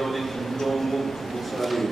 우리 김동국 목사님,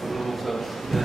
김동국 목사 네,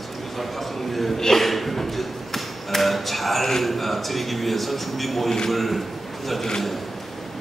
선교사 파송예를 잘 어, 드리기 위해서 준비 모임을 한 달 전에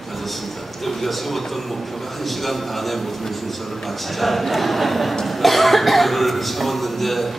가졌습니다. 그때 우리가 세웠던 목표가 한 시간 반의 모든 순서를 마치자. 그 목표를 세웠는데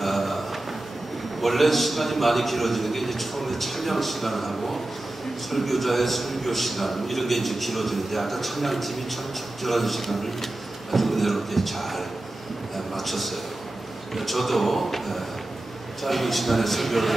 어, 원래 시간이 많이 길어지는 게 이제 처음에 찬양 시간하고 설교자의 설교 시간 이런 게 이제 길어지는데 아까 찬양팀이 참 적절한 시간을 아주 은혜롭게 잘 에, 맞췄어요. 저도 에, 짧은 시간에 설교를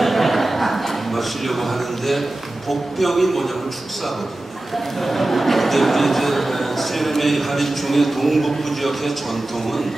마치려고 하는데 복병이 뭐냐면 축사거든요. 근데 우리 이제 세르메이 할인 중에 동북부 지역의 전통은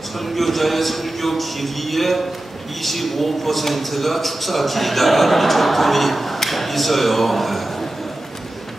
설교자의 설교 길이의 25%가 축사가 길다라는 전통이 있어요.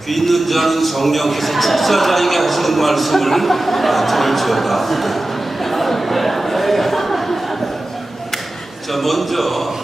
네. 귀 있는 자는 성령께서 축사자에게 하시는 말씀을 들을지어다. 자, 먼저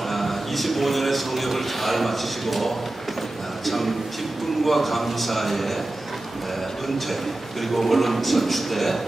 25년의 성역을 잘 마치시고 아, 참 기쁨과 감사의 은퇴 그리고 원론 선추대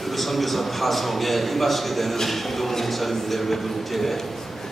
그리고 선교사 파송에 임하시게 되는 김동훈 목사님 네 분께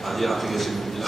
아, 예, 앞에 계시군요.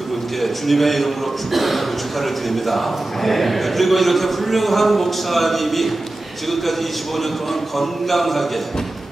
두 분께 주님의 이름으로 축하하고 축하를 드립니다. 네, 그리고 이렇게 훌륭한 목사님이 지금까지 25년 동안 건강하게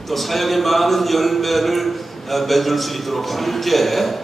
또 사역의 많은 열매를 어, 맺을 수 있도록 함께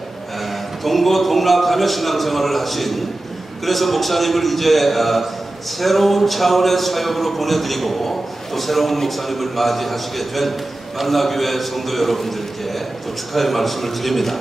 동고 동락하며 신앙생활을 하신 그래서 목사님을 이제 어, 새로운 차원의 사역으로 보내드리고 또 새로운 목사님을 맞이하시게 된 만나교회 성도 여러분들께 또 축하의 말씀을 드립니다.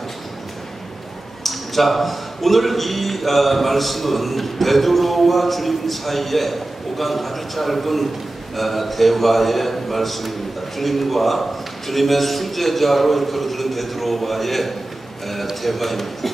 자, 오늘 이 어, 말씀은 베드로와 주님 사이에 오간 아주 짧은 어, 대화의 말씀입니다. 주님과 주님의 수제자로 이끌어주는 베드로와의 에, 대화입니다.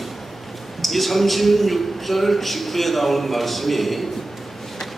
이 36절 직후에 나오는 말씀이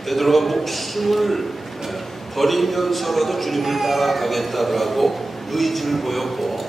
베드로가 목숨을 에, 버리면서라도 주님을 따라가겠다라고 의지를 보였고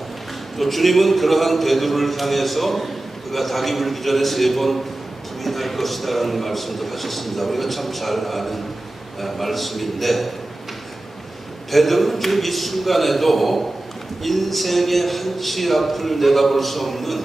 또 주님은 그러한 베드로를 향해서 그가 닭이 물기 전에 세 번 부인할 것이다라는 말씀도 하셨습니다. 우리가 참 잘 아는 아, 말씀인데 베드로는 지금 이 순간에도 인생의 한치 앞을 내다볼 수 없는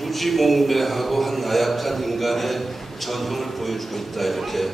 무지몽매하고 한 나약한 인간의 전형을 보여주고 있다 이렇게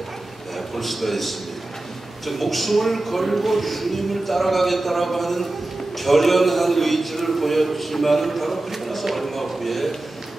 볼 수가 있습니다. 즉 목숨을 걸고 주님을 따라가겠다라고 하는 결연한 의지를 보였지만 바로 그리고 나서 얼마 후에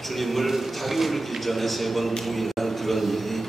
주님을 닭이 울기 전에 세 번 부인한 그런 일이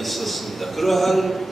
있었습니다. 그러한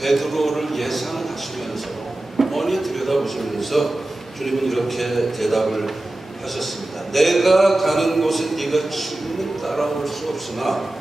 베드로를 예상하시면서 어머니 들여다보시면서 주님은 이렇게 대답을 하셨습니다. 내가 가는 곳에 네가 지금은 따라올 수 없으나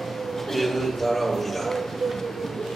후에는 따라오리라.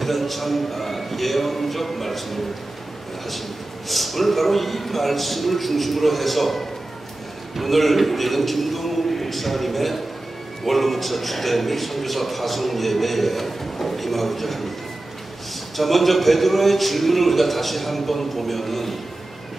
이런 참 아, 예언적 말씀을 하십니다. 오늘 바로 이 말씀을 중심으로 해서 오늘 우리는 김동욱 목사님의 원로목사 주대 및 선교사 파송 예배에 임하고자 합니다. 자, 먼저 베드로의 질문을 우리가 다시 한번 보면은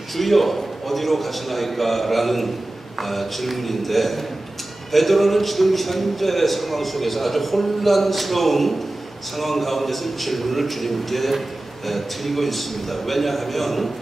주여 어디로 가시나이까? 라는 어, 질문인데 베드로는 지금 현재 상황 속에서 아주 혼란스러운 상황 가운데서 질문을 주님께 에, 드리고 있습니다. 왜냐하면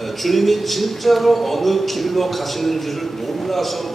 에, 주님이 진짜로 어느 길로 가시는지를 몰라서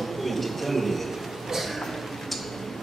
때문이에요.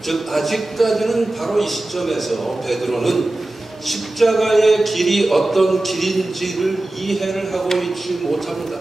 즉 아직까지는 바로 이 시점에서 베드로는 십자가의 길이 어떤 길인지를 이해를 하고 있지 못합니다.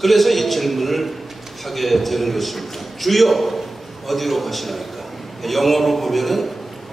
그래서 이 질문을 하게 되는 것입니다. 주여 어디로 가시나이까? 영어로 보면은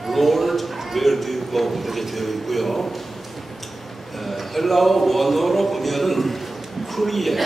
Lord, where do you go? 이렇게 되어 있고요. 헬라어 원어로 보면은 Κύριε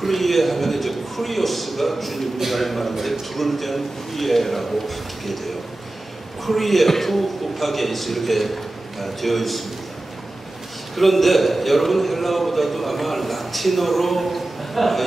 Κύριε 하면 이제 Κύριος가 주님이라는 부를 때는 Κύριε라고 바뀌게 돼요. Κύριε ποῦ ὑπάγεις 이렇게 되어 있습니다. 그런데 여러분 헬라어보다도 아마 라틴어로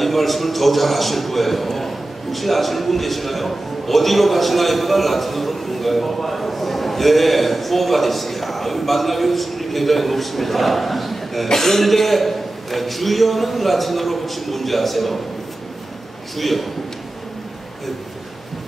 이 말씀을 더 잘하실 거예요. 혹시 아시는 분 계시나요? 어디로 가시나요보다 라틴어로 뭔가요? 네, 후어바디스. 야, 만나면 수준이 굉장히 높습니다. 네, 그런데 네, 주여는 라틴어로 혹시 뭔지 아세요? 주여. 네,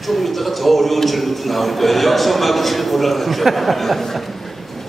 조금 있다가 더 어려운 질문도 나올 거예요. 역사 막으시면 곤란하죠. 네.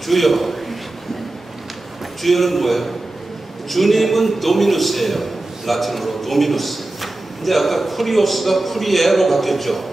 주여. 주여는 뭐예요? 주님은 Dominus예요. 라틴어로 Dominus. 근데 아까 Κύριος가 Κύριε로 바뀌었죠.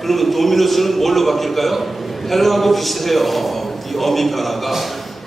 그러면 Dominus는 뭘로 바뀔까요? 헬라하고 비슷해요. 이 어미 변화가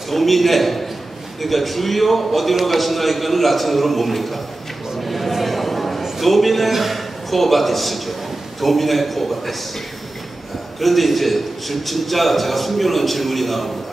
Domine. 그러니까 주여 어디로 가시나이까는 라틴어로 뭡니까? Domine quo vadis죠. Domine quo vadis. 그런데 이제 진짜 제가 숨겨놓은 질문이 나옵니다.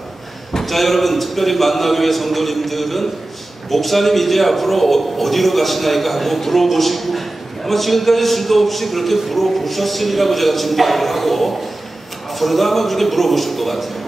자 여러분 특별히 만나교회 성도님들은 목사님 이제 앞으로 어, 디로 가시나이까 하고 물어보시고 아마 지금까지 수도 없이 그렇게 물어보셨으리라고 제가 증명을 하고 앞으로도 아마 그렇게 물어보실 것 같아요.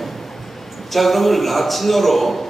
자 그러면 라틴어로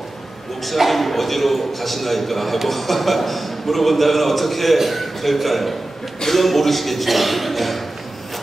목사님 어디로 가시나이까 하고 물어본다면 어떻게 될까요? 물론 모르시겠지만 네.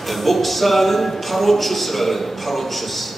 네, 목사는 parochus라 그래요. parochus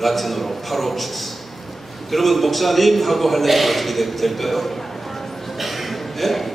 라틴어로 parochus 그러면 목사님 하고 하려면 어떻게 될까요? 예?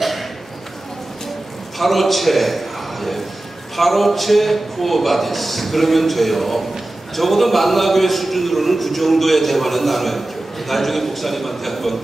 paroche 아, 예. paroche quo vadis 그러면 돼요. 적어도 만나교회 수준으로는 그 정도의 대화는 나눠야죠. 나중에 목사님한테 한번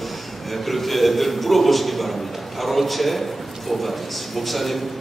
예, 그렇게 늘 물어보시기 바랍니다. paroche quo vadis 목사님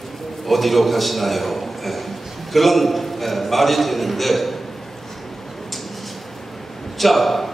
어디로 가시나요? 예. 그런 예, 말이 되는데 자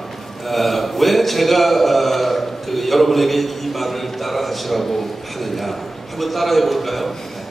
어, 왜 제가 어, 그 여러분에게 이 말을 따라 하시라고 하느냐 한번 따라해 볼까요? 네.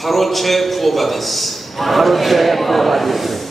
paroche quo vadis paroche quo vadis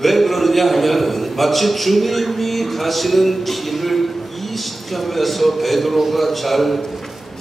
왜 그러느냐 하면 마치 주님이 가시는 길을 이 시점에서 베드로가 잘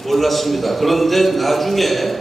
몰랐습니다. 그런데 나중에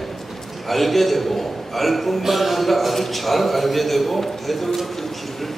알게 되고 알 뿐만 아니라 아주 잘 알게 되고 베드로가 그 길을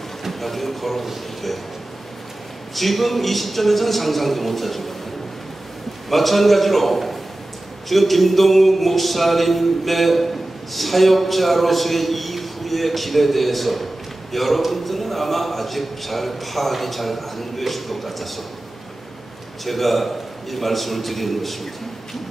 나중에 걸어보게 돼요. 지금 이 시점에서는 상상도 못하지만 마찬가지로 지금 김동욱 목사님의 사역자로서의 이후의 길에 대해서 여러분들은 아마 아직 잘 파악이 잘 안 되실 것 같아서 제가 이 말씀을 드리는 것입니다.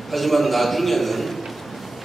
하지만 나중에는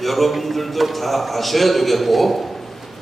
여러분들도 다 아셔야 되겠고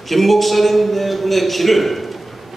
김 목사님 네 분의 길을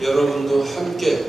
여러분도 함께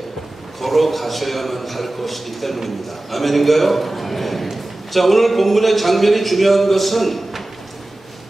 걸어가셔야만 할 것이기 때문입니다. 아멘인가요? 네. 자 오늘 본문의 장면이 중요한 것은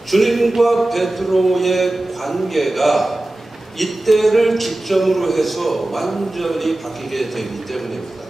주님과 베드로의 관계가 이때를 기점으로 해서 완전히 바뀌게 되기 때문입니다.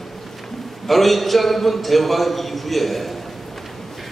바로 이 짧은 대화 이후에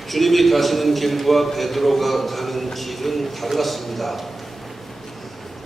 주님이 가시는 길과 베드로가 가는 길은 달랐습니다.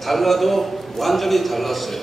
달라도 완전히 달랐어요.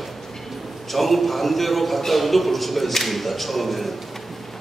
정반대로 갔다고도 볼 수가 있습니다. 처음에는.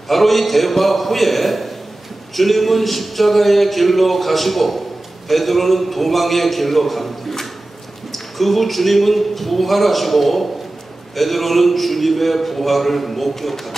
바로 이 대화 후에 주님은 십자가의 길로 가시고 베드로는 도망의 길로 갑니다. 그 후 주님은 부활하시고 베드로는 주님의 부활을 목격합니다.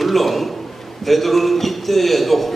물론 베드로는 이때에도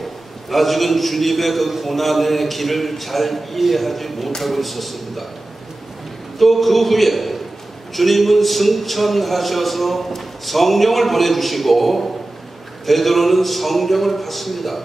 아직은 주님의 그 고난의 길을 잘 이해하지 못하고 있었습니다. 또 그 후에 주님은 승천하셔서 성령을 보내주시고 베드로는 성령을 받습니다.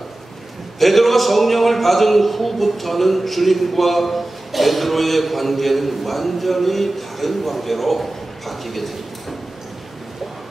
베드로가 성령을 받은 후부터는 주님과 베드로의 관계는 완전히 다른 관계로 바뀌게 됩니다.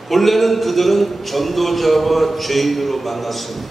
본래는 그들은 전도자와 죄인으로 만났습니다.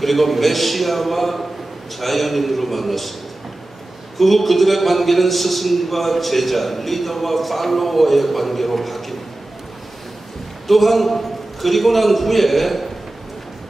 그리고 메시아와 자연인으로 만났습니다. 그 후 그들의 관계는 스승과 제자, 리더와 팔로워의 관계로 바뀝니다. 또한 그리고 난 후에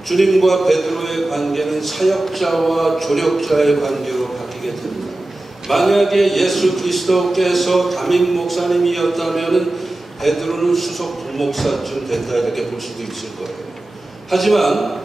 주님과 베드로의 관계는 사역자와 조력자의 관계로 바뀌게 됩니다. 만약에 예수 그리스도께서 담임 목사님이었다면 베드로는 수석 부목사쯤 된다 이렇게 볼 수도 있을 거예요. 하지만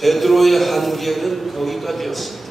베드로의 한계는 거기까지였습니다.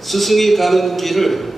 스승이 가는 길을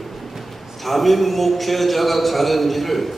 담임 목회자가 가는 길을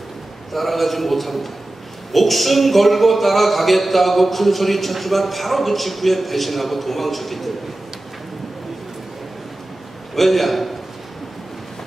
따라가지 못합니다. 목숨 걸고 따라가겠다고 큰 소리 쳤지만 바로 그 직후에 배신하고 도망쳤기 때문에 왜냐?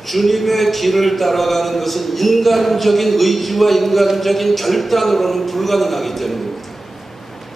주님의 길을 따라가는 것은 인간적인 의지와 인간적인 결단으로는 불가능하기 때문입니다.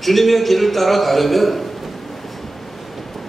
주님의 길을 따라가려면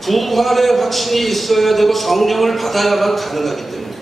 부활의 확신이 있어야 되고 성령을 받아야만 가능하기 때문입니다.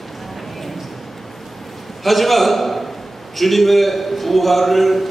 하지만 주님의 부활을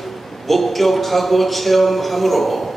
목격하고 체험함으로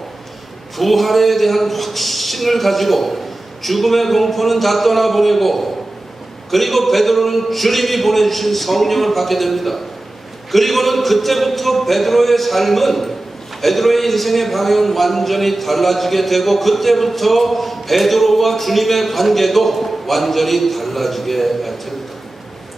부활에 대한 확신을 가지고 죽음의 공포는 다 떠나보내고 그리고 베드로는 주님이 보내주신 성령을 받게 됩니다. 그리고는 그때부터 베드로의 삶은 베드로의 인생의 방향은 완전히 달라지게 되고 그때부터 베드로와 주님의 관계도 완전히 달라지게 됩니다.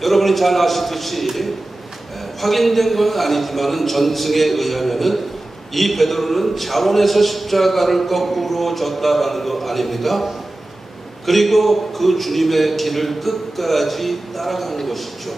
여러분이 잘 아시듯이 에, 확인된 건 아니지만은 전승에 의하면은 이 베드로는 자원에서 십자가를 거꾸로 졌다라는 거 아닙니까? 그리고 그 주님의 길을 끝까지 따라가는 것이죠.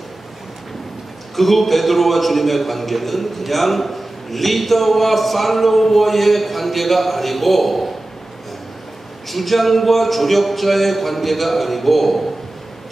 그 후 베드로와 주님의 관계는 그냥 리더와 팔로워의 관계가 아니고 주장과 조력자의 관계가 아니고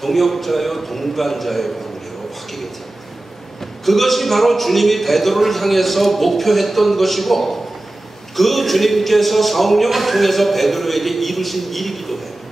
동역자요 동반자의 관계로 바뀌게 됩니다. 그것이 바로 주님이 베드로를 향해서 목표했던 것이고 그 주님께서 성령을 통해서 베드로에게 이루신 일이기도 해요.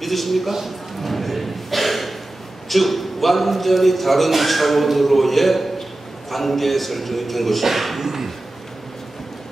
믿으십니까? 즉 완전히 다른 차원으로의 관계 설정이 된 것입니다.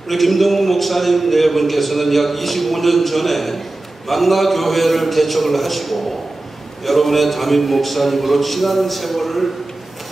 우리 김동욱 목사님 네 분께서는 약 25년 전에 만나교회를 개척을 하시고 여러분의 담임 목사님으로 지난 세월을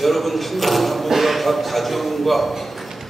여러분 한 분 한 분과 각 가정과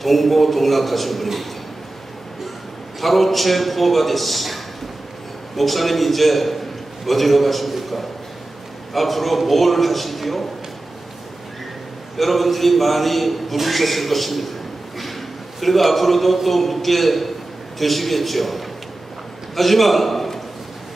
동고 동락하신 분입니다. paroche quo vadis 목사님 이제 어디로 가십니까? 앞으로 뭘 하시지요? 여러분들이 많이 물으셨을 것입니다. 그리고 앞으로도 또 묻게 되시겠죠. 하지만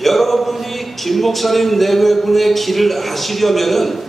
여러분이 김 목사님 내외분의 길을 아시려면은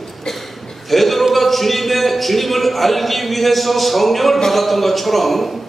베드로가 주님의 주님을 알기 위해서 성령을 받았던 것처럼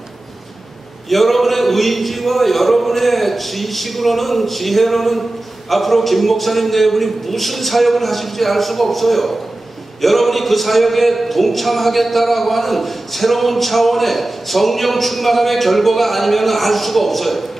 여러분의 의지와 여러분의 지식으로는 지혜로는 앞으로 김 목사님 내분이 무슨 사역을 하실지 알 수가 없어요. 여러분이 그 사역에 동참하겠다라고 하는 새로운 차원의 성령 충만함의 결과가 아니면 알 수가 없어요.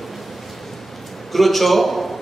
그렇죠?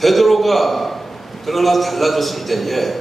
베드로가 그러나 달라졌을 때에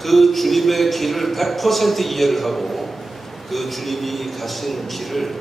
그 주님의 길을 100% 이해를 하고 그 주님이 가신 길을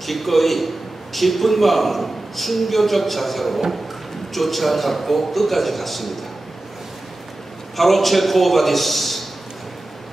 기꺼이 기쁜 마음으로 순교적 자세로 쫓아갔고 끝까지 갔습니다. 바로 체코바디스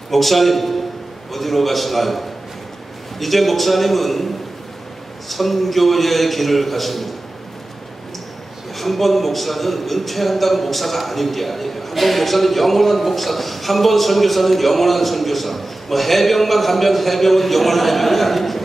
목사님 어디로 가시나요? 이제 목사님은 선교의 길을 가십니다. 한 번 목사는 은퇴한다는 목사가 아닌 게 아니에요. 한 번 목사는 영원한 목사, 한 번 선교사는 영원한 선교사. 뭐 해병만 하면 해병은 영원한 해병이 아니죠.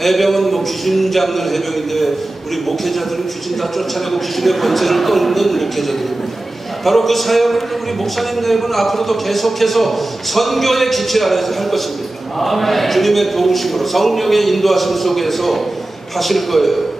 해병은 뭐 귀신 잡는 해병인데 우리 목회자들은 귀신 다 쫓아내고 귀신의 권세를 끊는 목회자들입니다. 바로 그 사역을 우리 목사님 네분 앞으로도 계속해서 선교의 기체 아래서 할 것입니다. 아멘. 주님의 도우심으로 성령의 인도하심 속에서 하실 거예요.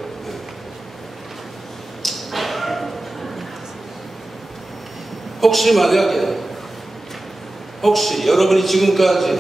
혹시 만약에 혹시 여러분이 지금까지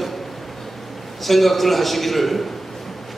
생각들 하시기를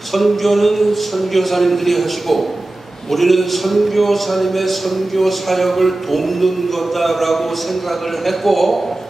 선교는 선교사님들이 하시고 우리는 선교사님의 선교 사역을 돕는 거다라고 생각을 했고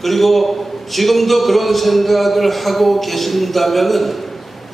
그리고 지금도 그런 생각을 하고 계신다면은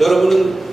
여러분은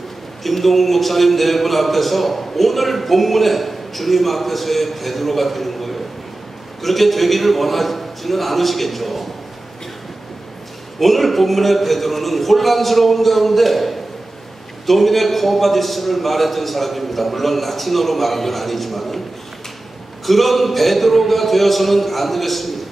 김동욱 목사님 네 분 앞에서 오늘 본문에 주님 앞에서의 베드로가 되는 거예요. 그렇게 되기를 원하지는 않으시겠죠. 오늘 본문의 베드로는 혼란스러운 가운데 도미네 코바디스를 말했던 사람입니다. 물론 라틴어로 말한 건 아니지만 그런 베드로가 되어서는 안 되겠습니다.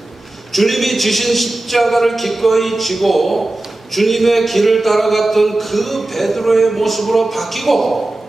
주님이 지신 십자가를 기꺼이 지고 주님의 길을 따라갔던 그 베드로의 모습으로 바뀌고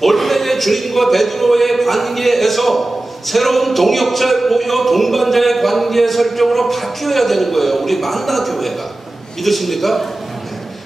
본래의 주님과 베드로의 관계에서 새로운 동역자요 동반자의 관계 설정으로 바뀌어야 되는 거예요. 우리 만나 교회가 믿으십니까?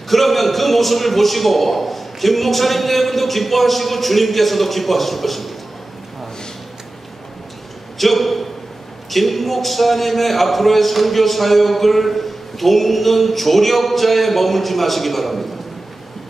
그러면 그 모습을 보시고 김 목사님 네 분도 기뻐하시고 주님께서도 기뻐하실 것입니다. 즉, 김 목사님의 앞으로의 선교 사역을 돕는 조력자에 머물지 마시기 바랍니다.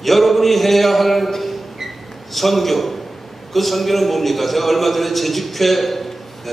여러분이 해야 할 선교, 그 선교는 뭡니까? 제가 얼마 전에 재직회,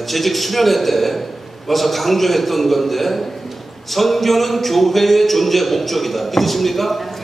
재직 수련회 때 와서 강조했던 건데, 선교는 교회의 존재 목적이다. 믿으십니까?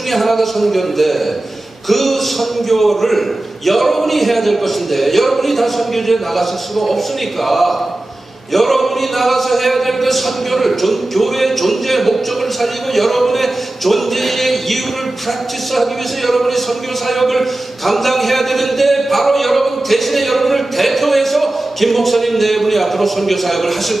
중에 하나가 선교인데 그 선교를 여러분이 해야 될 것인데 여러분이 다 선교지에 나갔을 수가 없으니까 여러분이 나가서 해야 될 그 선교를 존, 교회의 존재 목적을 살리고 여러분의 존재의 이유를 practice하기 위해서 여러분이 선교 사역을 감당해야 되는데 바로 여러분 대신에 여러분을 대표해서 김 목사님 네 분이 앞으로 선교 사역을 하실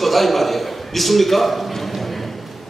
거다 이 말이에요. 믿습니까?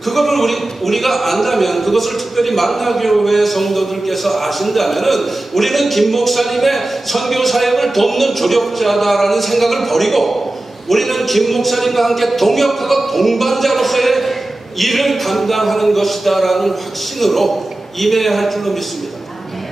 그거를 우리, 우리가 안다면 그것을 특별히 만나교회 성도들께서 아신다면은 우리는 김 목사님의 선교 사역을 돕는 조력자다라는 생각을 버리고 우리는 김 목사님과 함께 동역하고 동반자로서의 일을 감당하는 것이다라는 확신으로 임해야 할 줄로 믿습니다.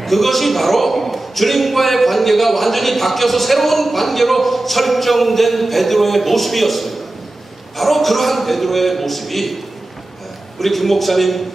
그것이 바로 주님과의 관계가 완전히 바뀌어서 새로운 관계로 설정된 베드로의 모습이었습니다. 바로 그러한 베드로의 모습이 우리 김 목사님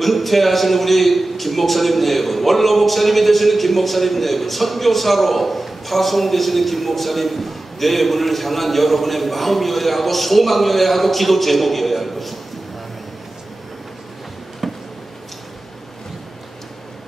은퇴하신 우리 김 목사님 네 분, 원로 목사님이 되시는 김 목사님 네 분, 선교사로 파송되시는 김 목사님 네 분을 향한 여러분의 마음이어야 하고 소망이어야 하고 기도 제목이어야 할 것입니다.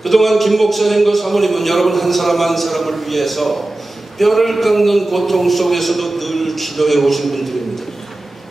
그동안 김 목사님과 사모님은 여러분 한 사람 한 사람을 위해서 뼈를 깎는 고통 속에서도 늘 기도해 오신 분들입니다.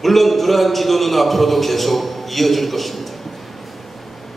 물론 그러한 기도는 앞으로도 계속 이어질 것입니다.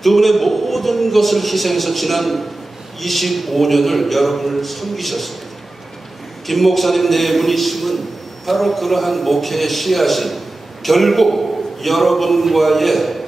두 분의 모든 것을 희생해서 지난 25년을 여러분을 섬기셨습니다. 김 목사님 네 분이 심은 바로 그러한 목회의 씨앗이 결국 여러분과의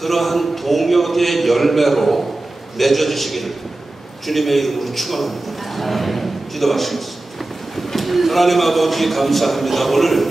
그러한 동역의 열매로 맺어지시기를 주님의 이름으로 축원합니다. 기도하시겠습니다. 하나님 아버지 감사합니다. 오늘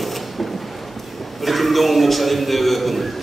우리 김동훈 목사님 대회분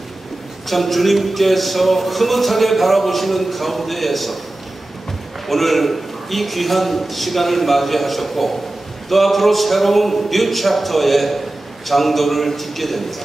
참 주님께서 흐뭇하게 바라보시는 가운데에서 오늘 이 귀한 시간을 맞이하셨고 또 앞으로 새로운 new chapter의 장도를 딛게 됩니다.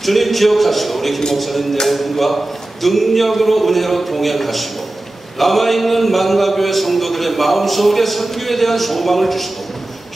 주님 기억하시고 우리 김 목사님 대분과 능력으로 은혜로 동행하시고 남아있는 만나교회 성도들의 마음속에 선교에 대한 소망을 주시고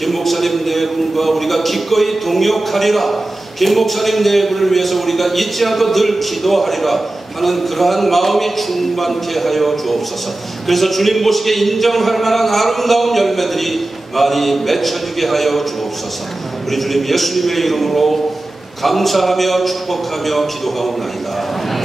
김 목사님 네 분과 우리가 기꺼이 동역하리라. 김 목사님 네 분을 위해서 우리가 잊지 않고 늘 기도하리라 하는 그러한 마음이 충만케 하여 주옵소서. 그래서 주님 보시기에 인정할 만한 아름다운 열매들이 많이 맺혀지게 하여 주옵소서. 우리 주님 예수님의 이름으로 감사하며 축복하며 기도하옵나이다